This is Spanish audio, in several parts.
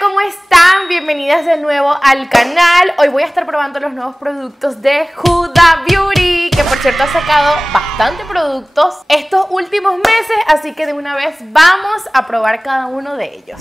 ¿cómo están? Bienvenidas de nuevo al canal. Hoy voy a estar probando los nuevos productos de Huda Beauty, que por cierto ha sacado bastante productos estos últimos meses, así que de una vez vamos a probar cada uno de ellos.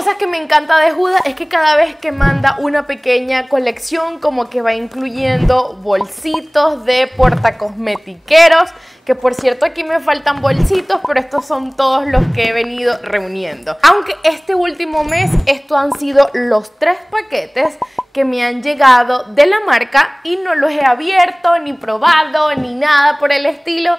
Cosas que me encanta de Huda es que cada vez que manda una pequeña colección como que va incluyendo bolsitos de portacosmetiqueros que por cierto aquí me faltan bolsitos, pero estos son todos los que he venido reuniendo. Aunque este último mes estos han sido los tres paquetes que me han llegado de la marca y no los he abierto, ni probado, ni nada por el estilo,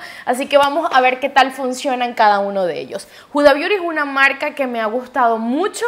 así que vamos a ver qué tal funcionan cada uno de ellos. Huda Beauty es una marca que me ha gustado mucho,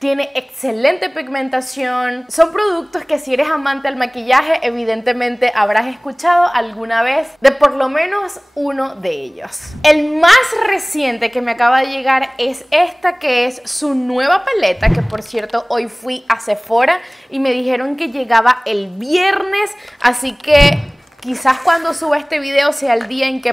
tiene excelente pigmentación. Son productos que si eres amante del maquillaje, evidentemente habrás escuchado alguna vez de por lo menos uno de ellos. El más reciente que me acaba de llegar es esta que es su nueva paleta, que por cierto hoy fui a Sephora y me dijeron que llegaba el viernes, así que Quizás cuando suba este video sea el día en que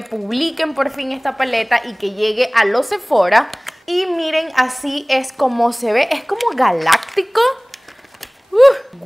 publiquen por fin esta paleta y que llegue a los Sephora. Y miren, así es como se ve. Es como galáctico.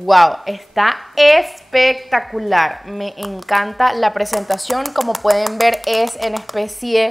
wow, está espectacular. Me encanta la presentación. Como pueden ver, es en especie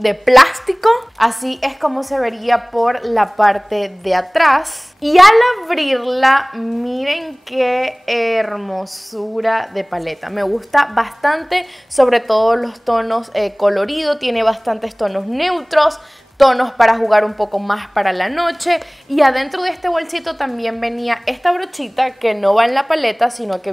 de plástico. Así es como se vería por la parte de atrás. Y al abrirla, miren qué hermosura de paleta. Me gusta bastante, sobre todo los tonos eh, coloridos. Tiene bastantes tonos neutros tonos para jugar un poco más para la noche y adentro de este bolsito también venía esta brochita que no va en la paleta sino que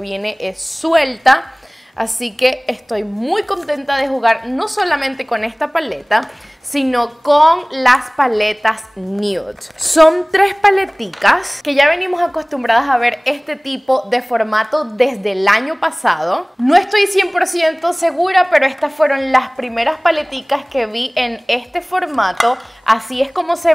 viene suelta Así que estoy muy contenta de jugar no solamente con esta paleta, sino con las paletas nude. Son tres paleticas que ya venimos acostumbradas a ver este tipo de formato desde el año pasado. No estoy 100% segura, pero estas fueron las primeras paleticas que vi en este formato. Así es como se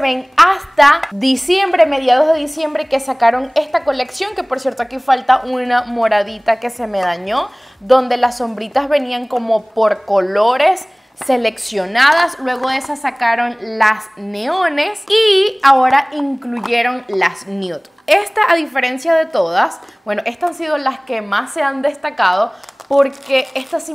ven hasta diciembre, mediados de diciembre que sacaron esta colección, que por cierto aquí falta una moradita que se me dañó donde las sombritas venían como por colores seleccionadas, luego de esas sacaron las neones y ahora incluyeron las nude. Esta, a diferencia de todas, bueno, estas han sido las que más se han destacado porque esta sí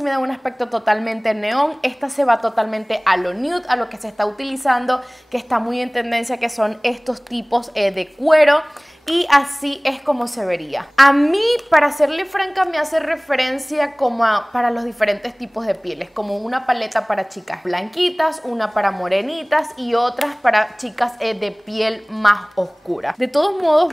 me da un aspecto totalmente neón, esta se va totalmente a lo nude, a lo que se está utilizando, que está muy en tendencia, que son estos tipos eh, de cuero y así es como se vería. A mí, para serle franca, me hace referencia como para los diferentes tipos de pieles, como una paleta para chicas blanquitas, una para morenitas y otras para chicas eh, de piel más oscura. De todos modos,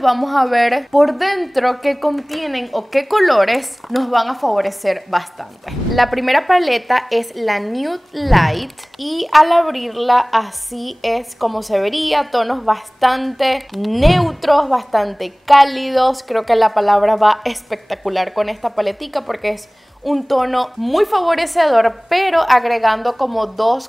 vamos a ver por dentro qué contienen o qué colores nos van a favorecer bastante. La primera paleta es la Nude Light y al abrirla así es como se vería, tonos bastante neutros, bastante cálidos. Creo que la palabra va espectacular con esta paletica porque es un tono muy favorecedor, pero agregando como dos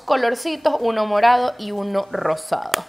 colorcitos, uno morado y uno rosado.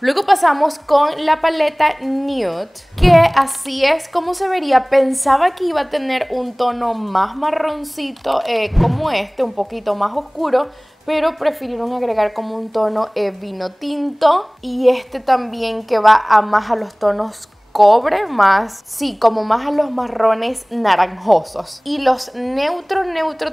Luego pasamos con la paleta Nude, que así es como se vería. Pensaba que iba a tener un tono más marroncito eh, como este, un poquito más oscuro, pero prefirieron agregar como un tono eh, vino tinto y este también que va a más a los tonos cobre, más, sí, como más a los marrones naranjosos. Y los neutro, neutro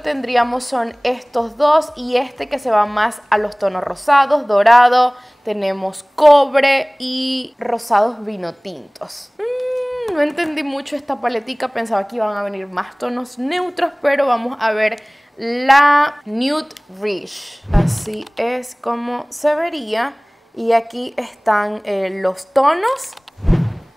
tendríamos son estos dos y este que se va más a los tonos rosados, dorado, tenemos cobre y rosados vino tintos. Mm, no entendí mucho esta paletica, pensaba que iban a venir más tonos neutros, pero vamos a ver la Nude Rich. Así es como se vería. Y aquí están eh, los tonos.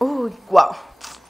Uy, wow.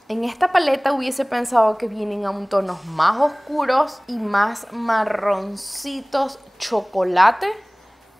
En esta paleta hubiese pensado que vienen a un tonos más oscuros y más marroncitos chocolate.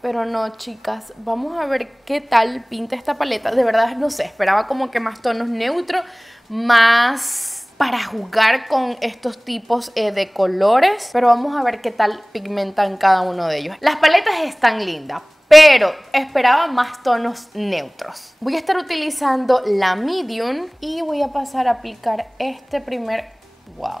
Pero no, chicas, vamos a ver qué tal pinta esta paleta. De verdad, no sé, esperaba como que más tonos neutros, más para jugar con estos tipos eh, de colores, pero vamos a ver qué tal pigmentan cada uno de ellos. Las paletas están lindas, pero esperaba más tonos neutros. Voy a estar utilizando la medium y voy a pasar a aplicar este primer... ¡Wow!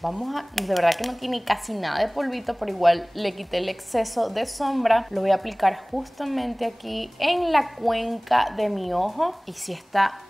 Vamos a, de verdad que no tiene casi nada de polvito, pero igual le quité el exceso de sombra. Lo voy a aplicar justamente aquí en la cuenca de mi ojo y si está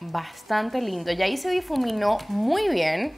bastante lindo. Ya ahí se difuminó muy bien,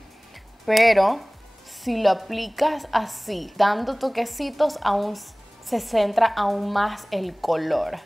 pero si lo aplicas así, dando toquecitos, aún se centra aún más el color.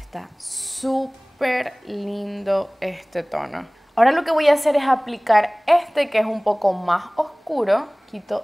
Está súper lindo este tono. Ahora lo que voy a hacer es aplicar este que es un poco más oscuro.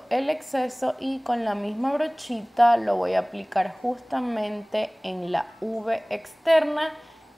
El exceso y con la misma brochita lo voy a aplicar justamente en la V externa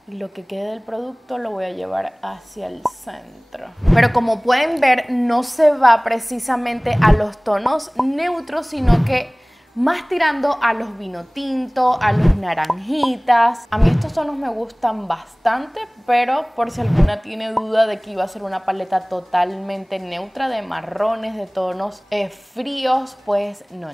y lo que quede del producto lo voy a llevar hacia el centro. Pero como pueden ver, no se va precisamente a los tonos neutros, sino que más tirando a los vino tinto, a los naranjitas. A mí estos tonos me gustan bastante, pero por si alguna tiene duda de que iba a ser una paleta totalmente neutra de marrones, de tonos eh, fríos, pues no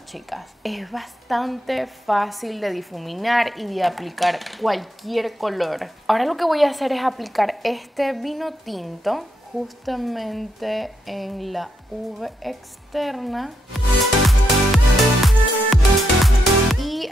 chicas. Es bastante fácil de difuminar y de aplicar cualquier color. Ahora lo que voy a hacer es aplicar este vino tinto justamente en la V externa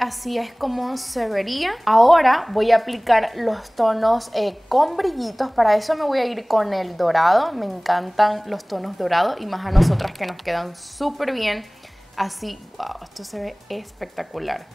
así es como se vería. Ahora voy a aplicar los tonos eh, con brillitos, para eso me voy a ir con el dorado, me encantan los tonos dorados y más a nosotras que nos quedan súper bien. Así, wow, esto se ve espectacular.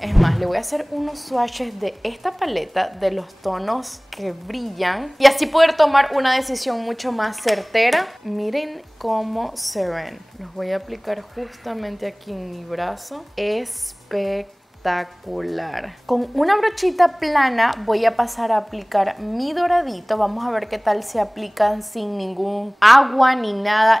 Es más, le voy a hacer unos swatches de esta paleta de los tonos que brillan y así poder tomar una decisión mucho más certera. Miren cómo se ven. Los voy a aplicar justamente aquí en mi brazo. Espectacular. Con una brochita plana voy a pasar a aplicar mi doradito. Vamos a ver qué tal se aplican sin ningún agua ni nada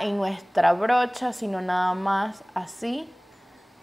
en nuestra brocha, sino nada más así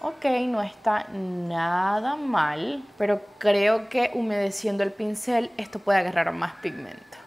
Ok, no está nada mal, pero creo que humedeciendo el pincel esto puede agarrar más pigmento.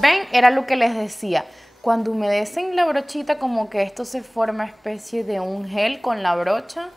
¿Ven? Era lo que les decía. Cuando humedecen la brochita como que esto se forma especie de un gel con la brocha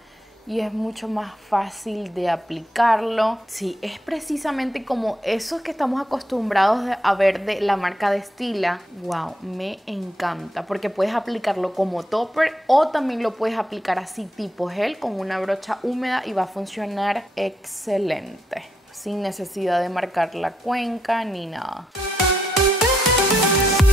y es mucho más fácil de aplicarlo. Sí, es precisamente como esos que estamos acostumbrados a ver de la marca de Stila. Wow, me encanta porque puedes aplicarlo como topper o también lo puedes aplicar así tipo gel con una brocha húmeda y va a funcionar excelente sin necesidad de marcar la cuenca ni nada.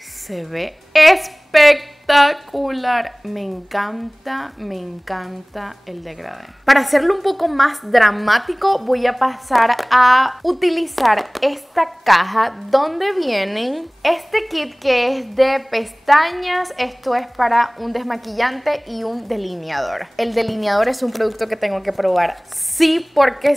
Se ve espectacular espectacular. Me encanta, me encanta el degradé. Para hacerlo un poco más dramático voy a pasar a utilizar esta caja donde vienen este kit que es de pestañas. Esto es para un desmaquillante y un delineador. El delineador es un producto que tengo que probar sí porque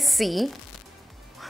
sí.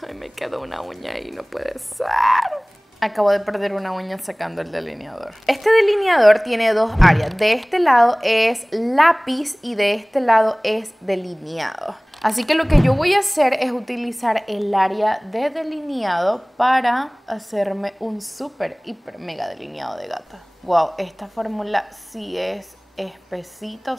Ay, me quedó una uña ahí, no puede ser. Acabo de perder una uña sacando el delineador. Este delineador tiene dos áreas. De este lado es lápiz y de este lado es delineado. Así que lo que yo voy a hacer es utilizar el área de delineado para hacerme un súper, hiper, mega delineado de gata. Wow, esta fórmula sí es espesita, o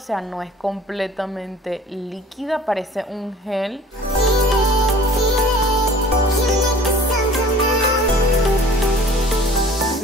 sea, no es completamente líquida, parece un gel.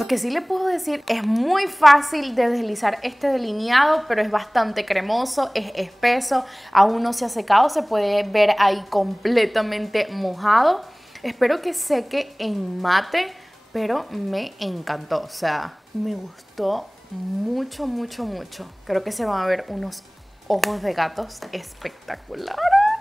Que sí le puedo decir es muy fácil de deslizar este delineado, pero es bastante cremoso, es espeso, aún no se ha secado, se puede ver ahí completamente mojado. Espero que seque en mate, pero me encantó, o sea, me gustó mucho, mucho, mucho. Creo que se van a ver unos ojos de gatos espectaculares.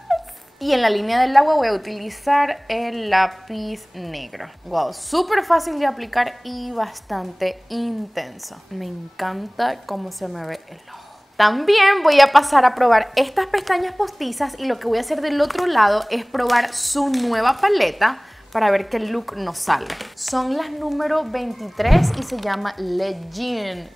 Y en la línea del agua voy a utilizar el lápiz negro. Wow, súper fácil de aplicar y bastante intenso. Me encanta cómo se me ve el ojo. También voy a pasar a probar estas pestañas postizas y lo que voy a hacer del otro lado es probar su nueva paleta para ver qué look nos sale. Son las número 23 y se llama Legend,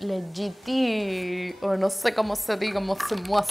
Legiti, o no sé cómo se diga, cómo se mueve,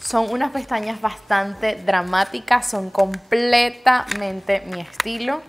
son unas pestañas bastante dramáticas, son completamente mi estilo.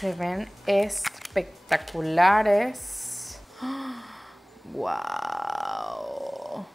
Se ven espectaculares. ¡Wow!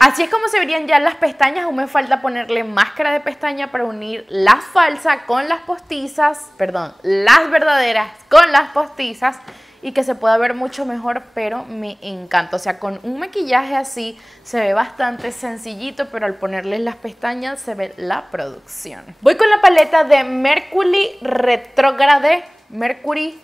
Así es como se verían ya las pestañas, aún me falta ponerle máscara de pestaña para unir las falsas con las postizas, perdón, las verdaderas con las postizas y que se pueda ver mucho mejor, pero me encanta. O sea, con un maquillaje así se ve bastante sencillito, pero al ponerles las pestañas se ve la producción. Voy con la paleta de Mercury Retrograde. Mercury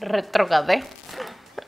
Retrograde.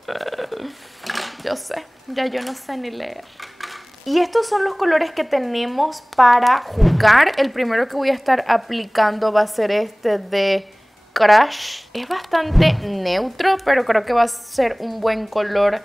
Yo sé, ya yo no sé ni leer. Y estos son los colores que tenemos para jugar. El primero que voy a estar aplicando va a ser este de Crash. Es bastante neutro, pero creo que va a ser un buen color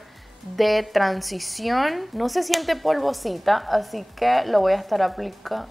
de transición. No se siente polvosita, así que lo voy a estar aplicando.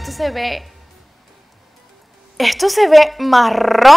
Esto se ve esto se ve marrón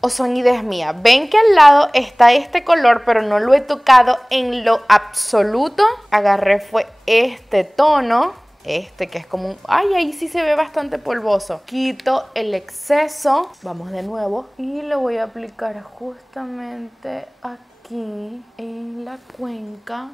o son ideas mías. Ven que al lado está este color, pero no lo he tocado en lo absoluto. Agarré fue este tono. Este que es como un... Ay, ahí sí se ve bastante polvoso. Quito el exceso. Vamos de nuevo. Y lo voy a aplicar justamente aquí en la cuenca.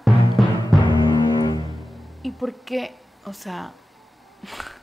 ¿Y por qué? O sea...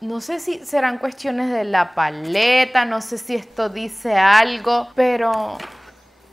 No sé si serán cuestiones de la paleta, no sé si esto dice algo, pero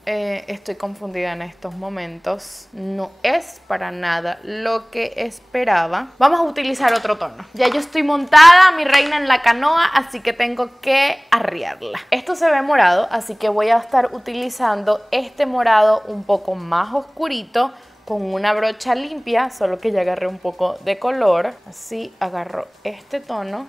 eh, estoy confundida en estos momentos. No es para nada lo que esperaba. Vamos a utilizar otro tono. Ya yo estoy montada, mi reina en la canoa, así que tengo que arriarla. Esto se ve morado, así que voy a estar utilizando este morado un poco más oscurito con una brocha limpia, solo que ya agarré un poco de color. Así agarro este tono,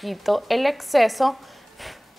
quito el exceso.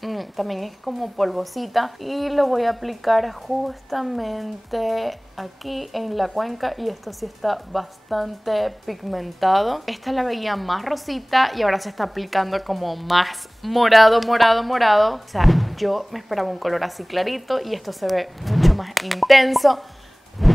Mm, también es como polvosita y lo voy a aplicar justamente aquí en la cuenca. Y esto sí está bastante pigmentado. Esta la veía más rosita y ahora se está aplicando como más morado, morado, morado. O sea, yo me esperaba un color así clarito y esto se ve mucho más intenso.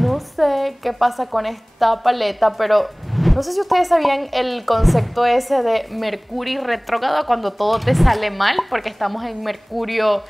No sé qué pasa con esta paleta, pero no sé si ustedes sabían el concepto ese de Mercurio retrógrado cuando todo te sale mal, porque estamos en Mercurio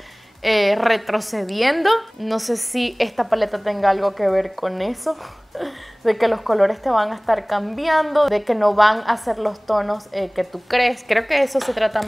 eh, retrocediendo. No sé si esta paleta tenga algo que ver con eso, de que los colores te van a estar cambiando, de que no van a ser los tonos eh, que tú crees. Creo que eso se trata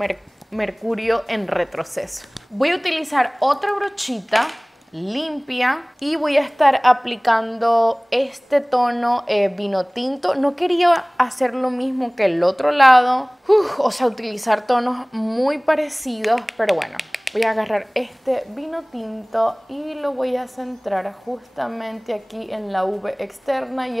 Mercurio en retroceso. Voy a utilizar otra brochita limpia y voy a estar aplicando este tono eh, vino tinto. No quería hacer lo mismo que el otro lado o sea utilizar tonos muy parecidos pero bueno voy a agarrar este vino tinto y lo voy a centrar justamente aquí en la V externa y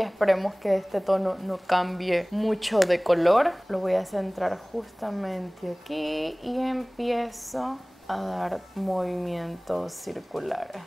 esperemos que este tono no cambie mucho de color. Lo voy a centrar justamente aquí y empiezo a dar movimientos circulares.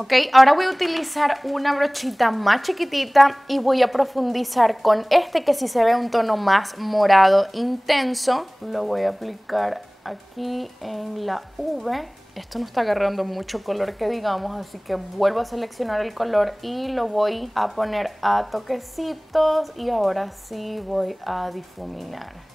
Ok, ahora voy a utilizar una brochita más chiquitita y voy a profundizar con este que si se ve un tono más morado intenso. Lo voy a aplicar aquí en la V. Esto no está agarrando mucho color que digamos, así que vuelvo a seleccionar el color y lo voy a poner a toquecitos y ahora sí voy a difuminar.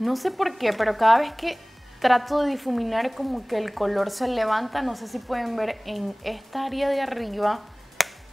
No sé por qué, pero cada vez que trato de difuminar como que el color se levanta, no sé si pueden ver en esta área de arriba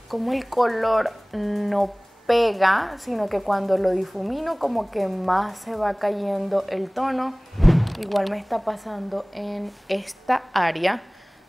como el color no pega, sino que cuando lo difumino como que más se va cayendo el tono. Igual me está pasando en esta área.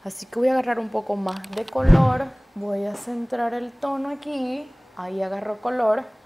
Así que voy a agarrar un poco más de color. Voy a centrar el tono aquí. Ahí agarro color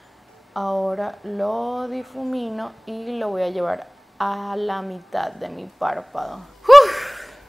Ahora lo difumino y lo voy a llevar a la mitad de mi párpado.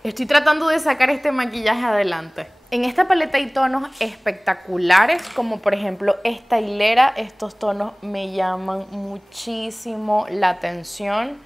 Estoy tratando de sacar este maquillaje adelante. En esta paleta hay tonos espectaculares, como por ejemplo esta hilera. Estos tonos me llaman muchísimo la atención.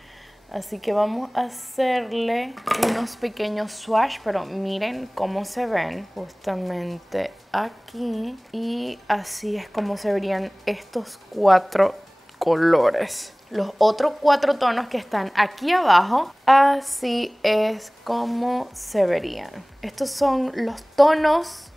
Así que vamos a hacerle unos pequeños swatch, pero miren cómo se ven justamente aquí. Y así es como se verían estos cuatro colores. Los otros cuatro tonos que están aquí abajo, así es como se verían. Estos son los tonos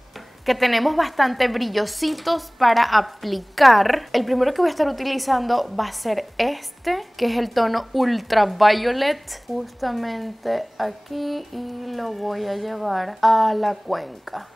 que tenemos bastante brillositos para aplicar. El primero que voy a estar utilizando va a ser este, que es el tono Ultraviolet, justamente aquí y lo voy a llevar a la cuenca.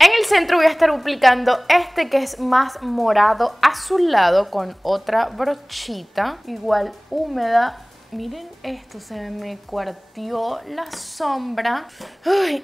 En el centro voy a estar aplicando este que es más morado azulado con otra brochita, igual húmeda. Miren esto, se me cuartió la sombra.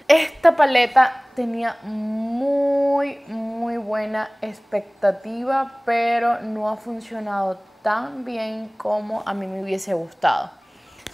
esta paleta tenía muy, muy buena expectativa, pero no ha funcionado tan bien como a mí me hubiese gustado.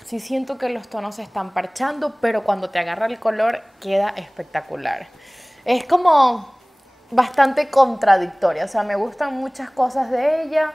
Sí siento que los tonos se están parchando, pero cuando te agarra el color queda espectacular es como bastante contradictoria. O sea, me gustan muchas cosas de ella,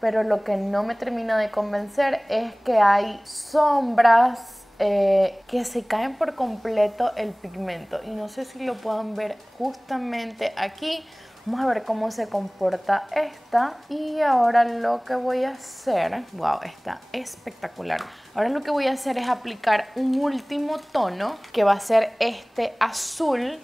pero lo que no me termina de convencer es que hay sombras eh, que se caen por completo el pigmento. Y no sé si lo puedan ver justamente aquí. Vamos a ver cómo se comporta esta. Y ahora lo que voy a hacer... ¡Wow! Está espectacular. Ahora lo que voy a hacer es aplicar un último tono que va a ser este azul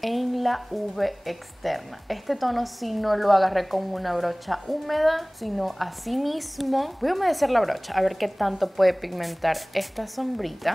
en la V externa. Este tono si no lo agarré con una brocha húmeda, sino así mismo. Voy a humedecer la brocha a ver qué tanto puede pigmentar esta sombrita.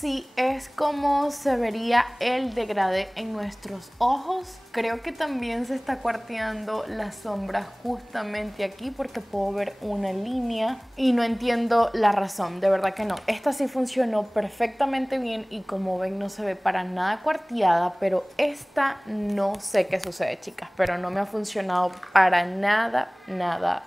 Así es como se vería el degradé en nuestros ojos. Creo que también se está cuarteando la sombra justamente aquí porque puedo ver una línea y no entiendo la razón, de verdad que no. Esta sí funcionó perfectamente bien y como ven no se ve para nada cuarteada, pero esta no sé qué sucede chicas, pero no me ha funcionado para nada, nada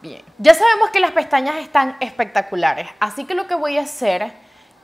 bien. Ya sabemos que las pestañas están espectaculares, así que lo que voy a hacer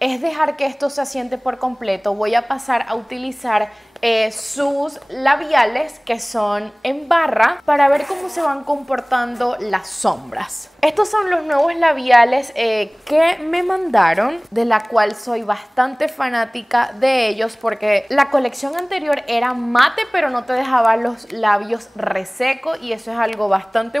es dejar que esto se asiente por completo. Voy a pasar a utilizar eh, sus labiales que son en barra para ver cómo se van comportando las sombras. Estos son los nuevos labiales eh, que me mandaron, de la cual soy bastante fanática de ellos porque la colección anterior era mate pero no te dejaba los labios resecos y eso es algo bastante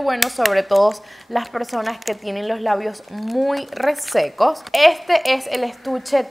bueno, sobre todo las personas que tienen los labios muy resecos. Este es el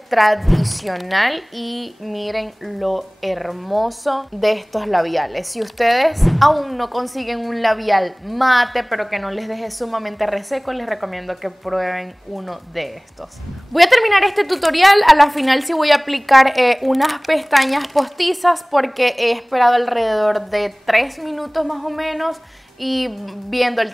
tradicional y miren lo hermoso hermoso de estos labiales. Si ustedes aún no consiguen un labial mate, pero que no les deje sumamente reseco, les recomiendo que prueben uno de estos. Voy a terminar este tutorial. A la final sí voy a aplicar eh, unas pestañas postizas porque he esperado alrededor de 3 minutos más o menos y viendo el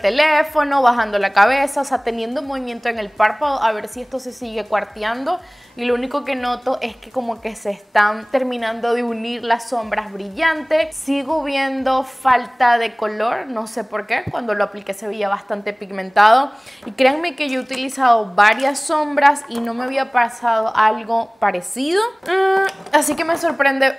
teléfono, bajando la cabeza, o sea, teniendo movimiento en el párpado a ver si esto se sigue cuarteando y lo único que noto es que como que se están terminando de unir las sombras brillantes. Sigo viendo falta de color, no sé por qué, cuando lo apliqué se veía bastante pigmentado. Y créanme que yo he utilizado varias sombras y no me había pasado algo parecido. Mm, así que me sorprende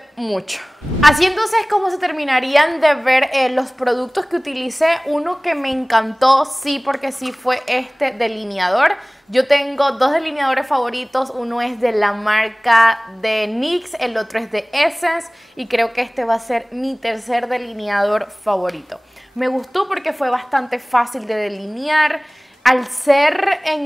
mucho. Así entonces como se terminarían de ver eh, los productos que utilicé. Uno que me encantó, sí porque sí fue este delineador. Yo tengo dos delineadores favoritos, uno es de la marca de NYX, el otro es de Essence y creo que este va a ser mi tercer delineador favorito. Me gustó porque fue bastante fácil de delinear, al ser en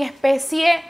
especie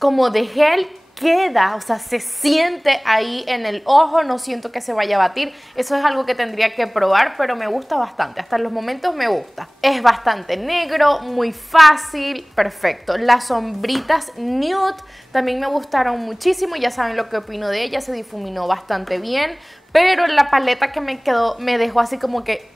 como de gel queda, o sea, se siente ahí en el ojo, no siento que se vaya a batir. Eso es algo que tendría que probar, pero me gusta bastante. Hasta los momentos me gusta. Es bastante negro, muy fácil, perfecto. Las sombritas nude también me gustaron muchísimo. Ya saben lo que opino de ella, se difuminó bastante bien. Pero la paleta que me quedó me dejó así como que...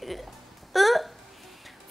Uh,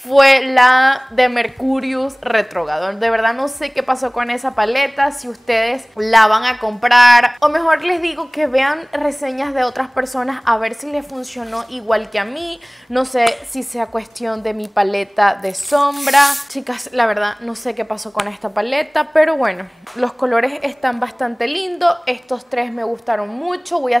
fue la de Mercurius Retrogrado. De verdad no sé qué pasó con esa paleta, si ustedes la van a comprar o mejor les digo que vean reseñas de otras personas a ver si les funcionó igual que a mí. No sé si sea cuestión de mi paleta de sombra. Chicas, la verdad no sé qué pasó con esta paleta, pero bueno, los colores están bastante lindos. Estos tres me gustaron mucho, voy a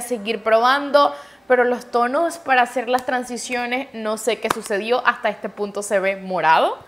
seguir probando pero los tonos para hacer las transiciones no sé qué sucedió, hasta este punto se ve morado.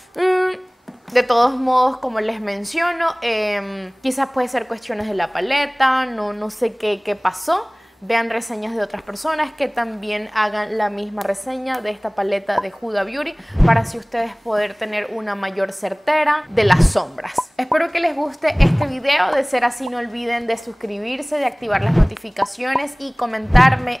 Mm, de todos modos, como les menciono, em, quizás puede ser cuestiones de la paleta, no, no sé qué, qué pasó, vean reseñas de otras personas que también hagan la misma reseña de esta paleta de Huda Beauty para así ustedes poder tener una mayor certera de las sombras. Espero que les guste este video, de ser así no olviden de suscribirse, de activar las notificaciones y comentarme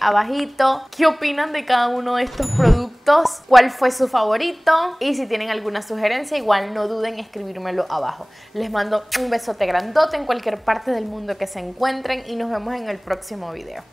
abajito qué opinan de cada uno de estos productos, cuál fue su favorito y si tienen alguna sugerencia igual no duden en escribírmelo abajo. Les mando un besote grandote en cualquier parte del mundo que se encuentren y nos vemos en el próximo video.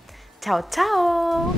Chao, chao.